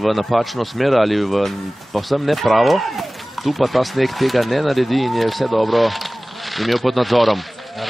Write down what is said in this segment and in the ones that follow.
v napačno smer ali v povsem nepravo. Tu pa ta sneg tega ne naredi in je vse dobro imel pod nadzorom.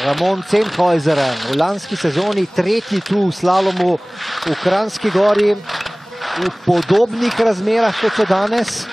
Ramon Cenhojzeren v lanski sezoni tretji tu v slalomu v Kranski gori v podobnih razmerah kot so danes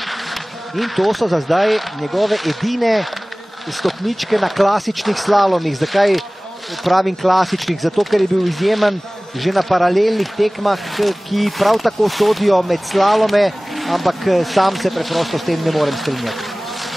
in to so za zdaj njegove edine stopničke na klasičnih slalomih. Zakaj pravim klasičnih? Zato, ker je bil izjemen že na paralelnih tekmah, ki prav tako sodijo med slalome, ampak sam se preprosto s tem ne morem strinjati.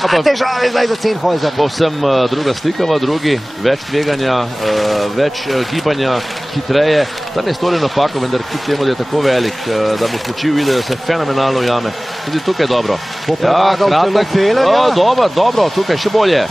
Pa težave zdaj za Cenhojzer. Povsem uh, druga slika v drugi, več tveganja, uh, več gibanja, hitreje. Tam je storil napako, vendar kljub temu, da je tako velik, da mu smoči vidijo se fenomenalno jame. Tudi tukaj dobro. Bo premagal ja, celo Felerja. O, dobro, dobro, tukaj še bolje.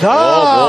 Da,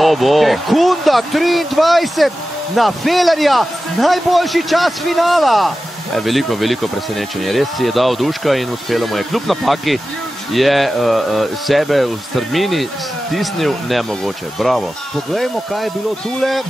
bo, bo, bo. sekunda 23 na Felerja, najboljši čas finala. E, veliko, veliko presenečenje. Res si je dal duška in uspelo mu je. Kljub napaki je uh, uh, sebe v strmini stisnil nemogoče. Bravo. Poglejmo, kaj je bilo tule.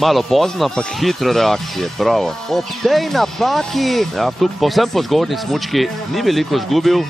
Malo pozno, ampak hitro reakcije. Bravo. Ob tej napaki... Ja, tu povsem po zgodni smučki ni veliko zgubil,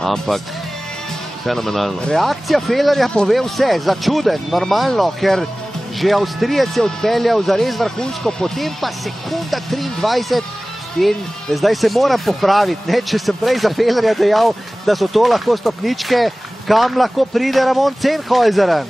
ampak fenomenalno. Reakcija Felerja pove vse, začuden, normalno, ker že Avstrijec je odpeljal za res vrhunsko, potem pa sekunda 23 in zdaj se moram popraviti. Ne? Če sem prej za Felerja dejal, da so to lahko stopničke, kam lahko pride Ramon Cenhojzeren.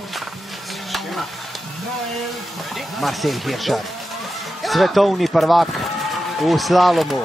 Marcel Hiršar, svetovni prvak v slalomu.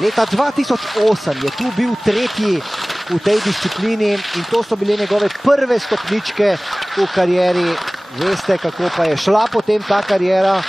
Leta 2008 je tu bil tretji v tej disciplini in to so bile njegove prve stopničke v karieri Veste, kako pa je šla potem ta karijera.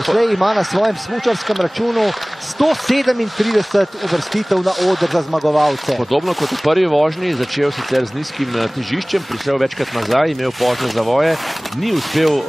Vse ima na svojem smučarskem računu 137 uvrstitev na oder za zmagovalce. Podobno kot v prvi vožnji, začel sicer z nizkim eh, težiščem, prišel večkrat nazaj, imel pozne zavoje, ni uspel uh,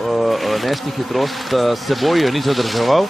nesti hitrost uh, seboj, jo ni zadrževal.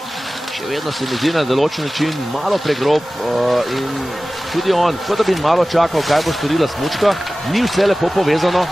Še vedno se mi zdi na določen način malo pregrob uh, in tudi on, kot da bi malo čakal, kaj bo storila smučka, ni vse lepo povezano,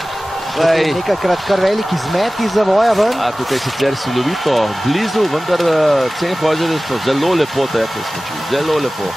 Nekajkrat kar veliki zmet iz zavoja ven. A, tukaj sicer silovito blizu, vendar uh, cen pojzori so zelo lepo tekli smoči, zelo lepo.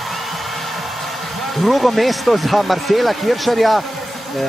Drugo mesto za Marcela Kiršarja.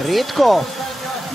Redko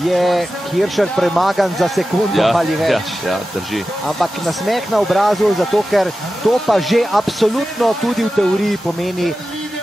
je Kiršar premagan za sekundo ja, ali več. Ja, ja, drži. Ampak nasmeh na obrazu, zato ker to pa že absolutno tudi v teoriji pomeni,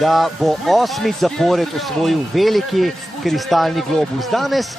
da bo osmič zapored osvojil veliki kristalni globus. Danes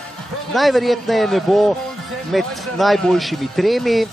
najverjetneje ne bo med najboljšimi tremi,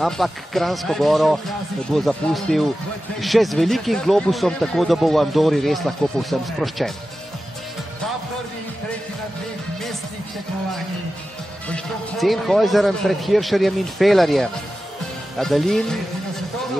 ampak Kransko goro bo zapustil še z velikim globusom, tako da bo v Andori res lahko povsem sproščen. Cenhojzeren pred Hiršerjem in Felarjem. Adalin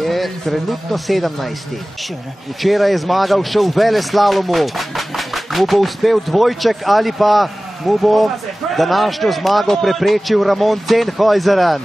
je trenutno 17. Včeraj je zmagal še v Veleslalomu. Mu bo uspel dvojček ali pa mu bo današnjo zmago preprečil Ramon Cenhojzeren.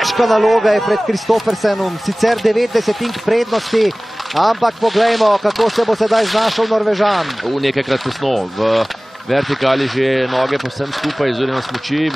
Težka naloga je pred Kristofersenom, sicer 90 prednosti, ampak poglejmo, kako se bo sedaj znašel Norvežan. V nekajkrat tesno, v vertikali že noge posem skupaj, oziroma smoči.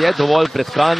Je dovolj predkan,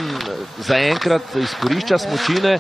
zaenkrat izkorišča smočine.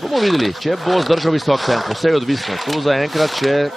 Bomo videli, če bo zdržal visok tempo, vse je odvisno. Tu zaenkrat, če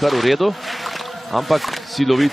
kar v redu ampak silovit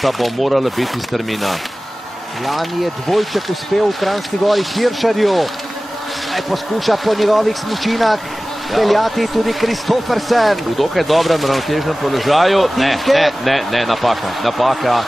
ta bo morala biti strmina. Lani je dvojček uspel v Kranski gori Hiršarju. Zdaj poskuša po njegovih smučinah ja. peljati tudi Kristofersen. V dokaj dobrem ravnotežnem položaju. Ne, ne, ne, ne, napaka. Napaka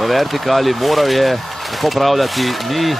v vertikali moral je popravljati. Ni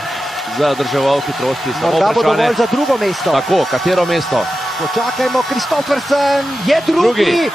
zadrževal hitrosti. Morda bo dovolj za drugo mesto. Tako, katero mesto? Počakajmo, Kristofersen je drugi. drugi.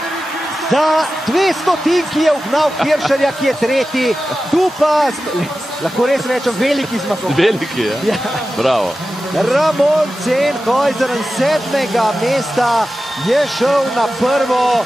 Za 200 tinki je ugnal Kiršarja, ki je tretji. Tu pa, lahko res rečem, veliki zmagov. Veliki, ja. ja. Bravo. Ramon Cenhojzer sedmega mesta je šel na prvo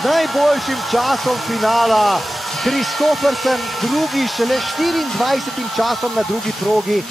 z najboljšim časom finala. Kristofersen drugi, šele 24 časom na drugi progi.